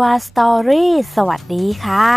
วาสตอรี่สวัสดีค่ะ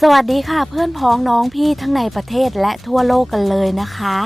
สวัสดีค่ะเพื่อนพ้องน้องพี่ทั้งในประเทศและทั่วโลกกันเลยนะคะ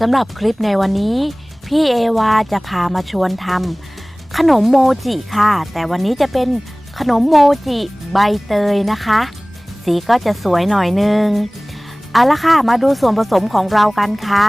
สำหรับคลิปในวันนี้ พี่เอวาจะพามาชวนทำขนมโมจิค่ะ แต่วันนี้จะเป็นขนมโมจิใบเตยนะคะ สีก็จะสวยหน่อยนึงเอาละค่ะมาดูส่วนผสมของเรากันค่ะ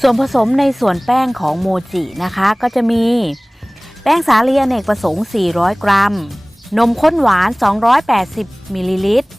ส่วนผสมในส่วนแป้งของโมจินะคะ ก็จะมี ป้งสาลีอเนกประสงค์ 400 กรัม นมข้นหวาน 280 มิลลิลิตร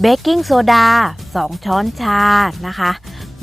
เบกกิ้งโซดา 2 ช้อนชา นะคะ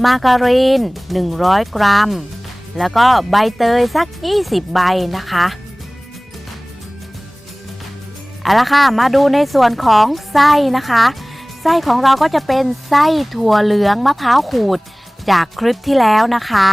มาการีน 100 กรัม แล้วก็ใบเตยสัก 20 ใบนะคะเอาละค่ะ มาดูในส่วนของไส้นะคะ ไส้ของเราก็จะเป็นไส้ถั่วเหลืองมะพร้าวขูดจากคลิปที่แล้วนะคะ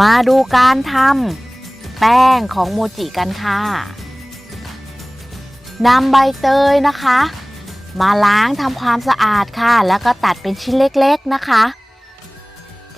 มาดูการทำแป้งของโมจิกันค่ะนำใบเตยนะคะ มาล้างทำความสะอาดค่ะ แล้วก็ตัดเป็นชิ้นเล็กๆนะคะ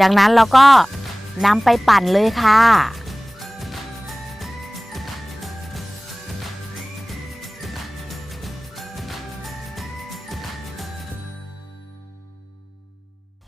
จากนั้นเราก็นำไปปั่นเลยค่ะ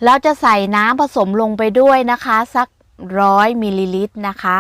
เราจะใส่น้ำผสมลงไปด้วยนะคะ สัก ร้อยมิลลิลิตรนะคะ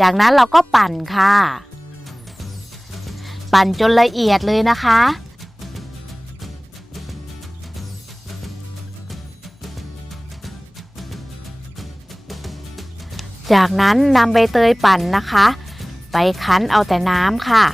จากนั้นเราก็ปั่นค่ะ ปั่นจนละเอียดเลยนะคะ จากนั้นนำใบเตยปั่นนะคะ ไปคั้นเอาแต่น้ำค่ะ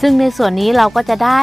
ซึ่งในส่วนนี้เราก็จะได้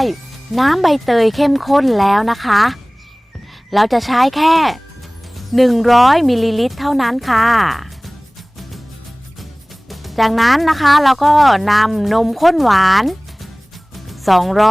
น้ำใบเตยเข้มข้นแล้วนะคะ เราจะใช้แค่ 100มิลลิลิตรเท่านั้นค่ะ จากนั้นนะคะเราก็นำนมข้นหวาน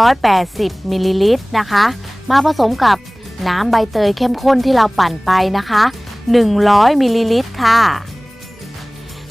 280มิลลิลิตรนะคะ มาผสมกับน้ำใบเตยเข้มข้นที่เราปั่นไปนะคะ 100มิลลิลิตรค่ะ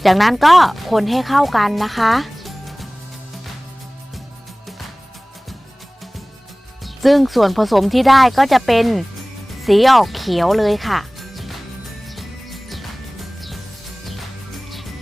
จากนั้นก็คนให้เข้ากันนะคะ ซึ่งส่วนผสมที่ได้ก็จะเป็น สีออกเขียวเลยค่ะ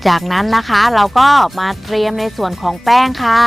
จากนั้นนะคะเราก็มาเตรียมในส่วนของแป้งค่ะ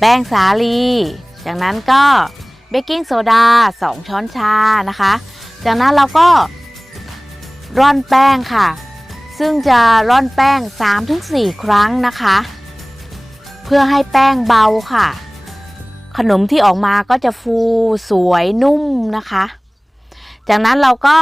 แป้งสาลี จากนั้นก็เบกกิ้งโซดา 2 ช้อนชานะคะ จากนั้นเราก็ร่อนแป้งค่ะ ซึ่งจะร่อนแป้ง 3-4 ครั้งนะคะ เพื่อให้แป้งเบาค่ะ ขนมที่ออกมาก็จะฟูสวยนุ่มนะคะ จากนั้นเราก็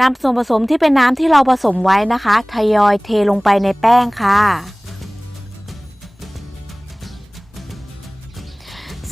นำส่วนผสมที่เป็นน้ำที่เราผสมไว้นะคะ ทยอยเทลงไปในแป้งค่ะ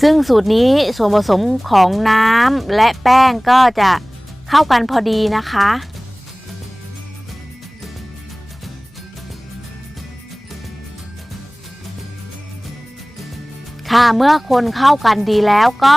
ซึ่งสูตรนี้ส่วนผสมของน้ำและแป้งก็จะเข้ากันพอดีนะคะค่ะเมื่อคนเข้ากันดีแล้วก็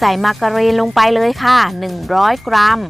ใส่มาการีนลงไปเลยค่ะ 100 กรัม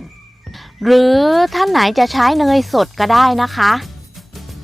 หรือท่านไหนจะใช้เนยสดก็ได้นะคะ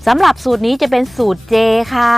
สำหรับสูตรนี้จะเป็นสูตรเจค่ะ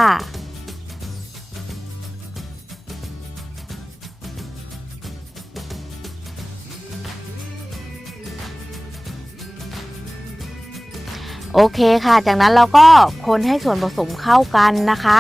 โอเคค่ะ จากนั้นเราก็คนให้ส่วนผสมเข้ากันนะคะ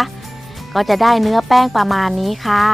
ก็จะได้เนื้อแป้งประมาณนี้ค่ะ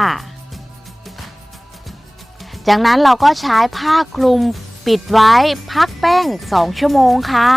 จากนั้นเราก็ใช้ผ้าคลุมปิดไว้พักแป้ง 2 ชั่วโมงค่ะ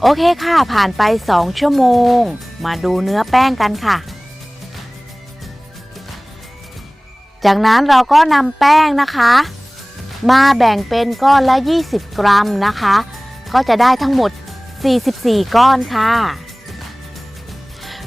โอเคค่ะผ่านไป 2 ชั่วโมง มาดูเนื้อแป้งกันค่ะ จากนั้นเราก็นำแป้งนะคะ มาแบ่งเป็นก้อนละ 20 กรัมนะคะ ก็จะได้ทั้งหมด 44 ก้อนค่ะ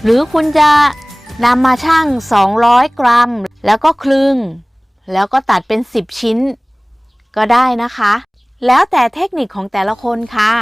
หรือคุณจะ นำมาชั่ง 200 กรัม แล้วก็คลึง แล้วก็ตัดเป็น 10 ชิ้น ก็ได้นะคะ แล้วแต่เทคนิคของแต่ละคนค่ะ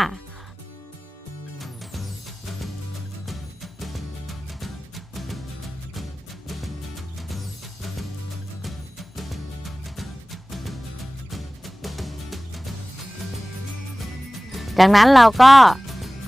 จากนั้นเราก็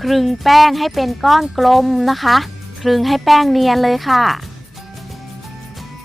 คลึงแป้งให้เป็นก้อนกลมนะคะ ลึงให้แป้งเนียนเลยค่ะ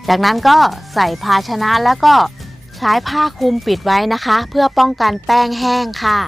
จากนั้นก็ใส่ภาชนะแล้วก็ใช้ผ้าคลุมปิดไว้นะคะ เพื่อป้องกันแป้งแห้งค่ะ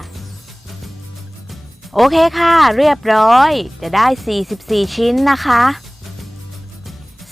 โอเคค่ะ เรียบร้อยจะได้ 44 ชิ้นนะคะ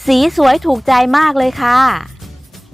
สีสวยถูกใจมากเลยค่ะ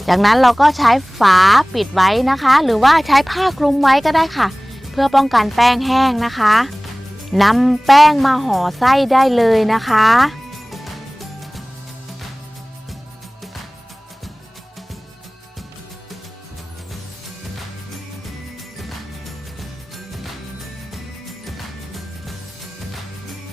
จากนั้นเราก็ใช้ฝาปิดไว้นะคะ หรือว่าใช้ผ้าคลุมไว้ก็ได้ค่ะ เพื่อป้องกันแป้งแห้งนะคะนำแป้งมาห่อไส้ได้เลยนะคะ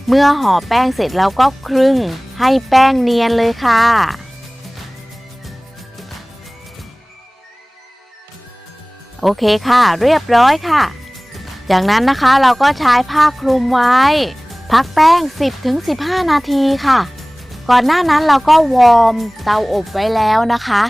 เมื่อห่อแป้งเสร็จแล้วก็ครึ่งให้แป้งเนียนเลยค่ะ โอเคค่ะ เรียบร้อยค่ะ จากนั้นนะคะเราก็ใช้ผ้าคลุมไว้ พักแป้ง 10-15 นาทีค่ะ ก่อนหน้านั้นเราก็วอร์มเตาอบไว้แล้วนะคะ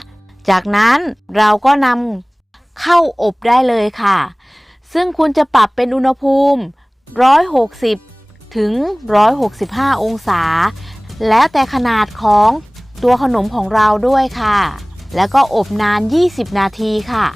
จากนั้นเราก็นำเข้าอบได้เลยค่ะ ซึ่งคุณจะปรับเป็นอุณหภูมิ 160 ถึง 165 องศา แล้วแต่ขนาดของตัวขนมของเราด้วยค่ะ แล้วก็อบนาน 20 นาทีค่ะ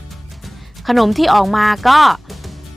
ขนมที่ออกมาก็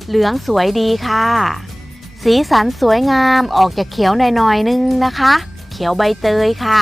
เหลืองสวยดีค่ะ สีสันสวยงามออกจากเขียวหน่อยๆนึงนะคะ เขียวใบเตยค่ะ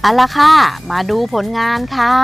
เอาละค่ะ มาดูผลงานค่ะ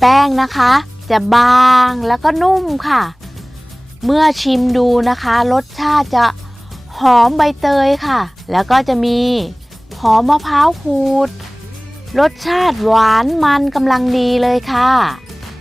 แป้งนะคะ จะบางแล้วก็นุ่มค่ะ เมื่อชิมดูนะคะ รสชาติจะหอมใบเตยค่ะ แล้วก็จะมีหอมมะพร้าวขูด รสชาติหวานมันกำลังดีเลยค่ะ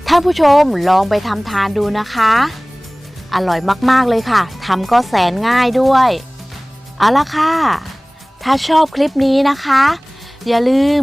ท่านผู้ชมลองไปทำทานดูนะคะ อร่อยมากๆเลยค่ะทำก็แสนง่ายด้วย เอาละค่ะ ถ้าชอบคลิปนี้นะคะ อย่าลืม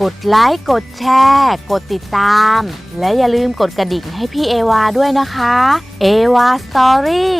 กดไลค์ กดแชร์ กดติดตาม และอย่าลืมกดกระดิ่งให้พี่เอวาด้วยนะคะ เอวาสตอรี่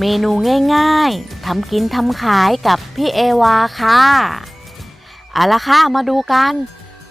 เมนูง่ายๆทำกินทำขายกับพี่เอวาค่ะเอาละค่ะมาดูกัน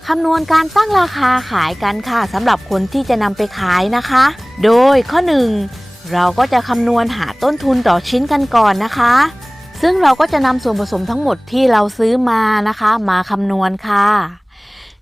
คำนวณการตั้งราคาขายกันค่ะสำหรับคนที่จะนำไปขายนะคะ โดยข้อ 1 เราก็จะคำนวณหาต้นทุนต่อชิ้นกันก่อนนะคะ ซึ่งเราก็จะนำส่วนผสมทั้งหมดที่เราซื้อมานะคะ มาคำนวณค่ะ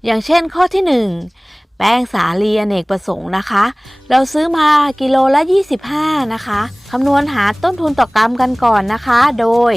อย่างเช่นข้อที่ 1 แป้งสาลีอเนกประสงค์นะคะ เราซื้อมากิโลละ 25 นะคะคำนวณหาต้นทุนต่อกรัมกันก่อนนะคะ โดย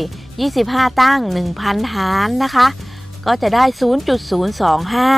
25 ตั้ง 1,000 หารนะคะ ก็จะได้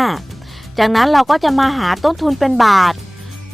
0.025 จากนั้นเราก็จะมาหาต้นทุนเป็นบาท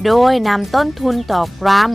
โดยนำต้นทุนต่อกรัม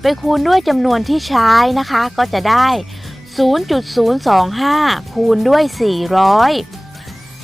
ไปคูณด้วยจำนวนที่ใช้นะคะ ก็จะได้ 0.025 คูณด้วย 400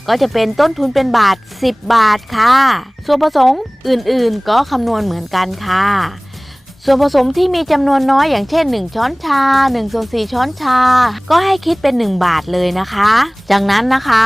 ก็จะเป็นต้นทุนเป็นบาท 10 บาทค่ะ ส่วนผสมอื่นๆก็คำนวณเหมือนกันค่ะ ส่วนผสมที่มีจำนวนน้อยอย่างเช่น 1 ช้อนชา1ส่วน4ช้อนชา ก็ให้คิดเป็น 1 บาทเลยนะคะ จากนั้นนะคะ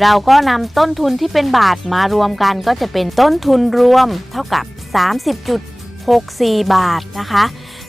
เราก็นำต้นทุนที่เป็นบาทมารวมกันก็จะเป็นต้นทุนรวมเท่ากับ 30.64 บาทนะคะ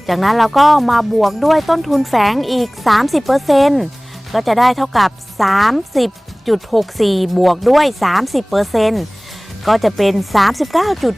จากนั้นเราก็มาบวกด้วยต้นทุนแฝงอีก 30%ก็จะได้เท่ากับ 30.64 บวกด้วย 30%ก็จะเป็น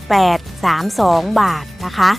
39.832 บาทนะคะ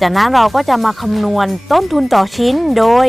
จากนั้นเราก็จะมาคำนวณต้นทุนต่อชิ้นโดย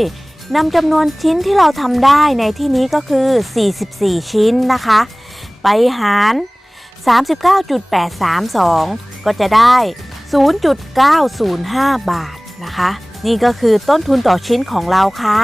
นำจำนวนชิ้นที่เราทำได้ในที่นี้ก็คือ 44 ชิ้นนะคะ ไปหาร 39.832 ก็จะได้ 0.905 บาทนะคะ นี่ก็คือต้นทุนต่อชิ้นของเราค่ะ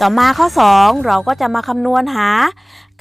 ต่อมาข้อ 2 เราก็จะมาคำนวณหา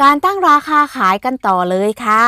การตั้งราคาขายกันต่อเลยค่ะ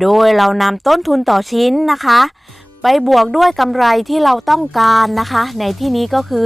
โดยเรานำต้นทุนต่อชิ้นนะคะ ไปบวกด้วยกำไรที่เราต้องการนะคะ ในที่นี้ก็คือ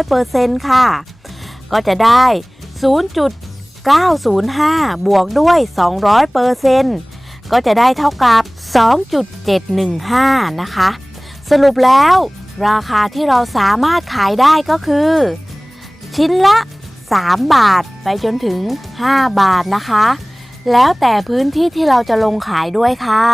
200%ค่ะ ก็จะได้ 0.905 บวกด้วย 200%ก็จะได้เท่ากับ 2.715 นะคะ สรุปแล้ว ราคาที่เราสามารถขายได้ก็คือ ชิ้นละ 3 บาทไปจนถึง 5 บาทนะคะ แล้วแต่พื้นที่ที่เราจะลงขายด้วยค่ะ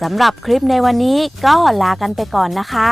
สำหรับคลิปในวันนี้ก็ลากันไปก่อนนะคะ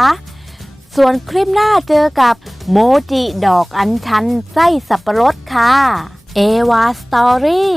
ส่วนคลิปหน้าเจอกับโมจิดอกอัญชันไส้สับปะรดค่ะเอวาสตอรี่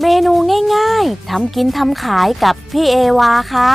เมนูง่ายๆทำกินทำขายกับพี่เอวาค่ะ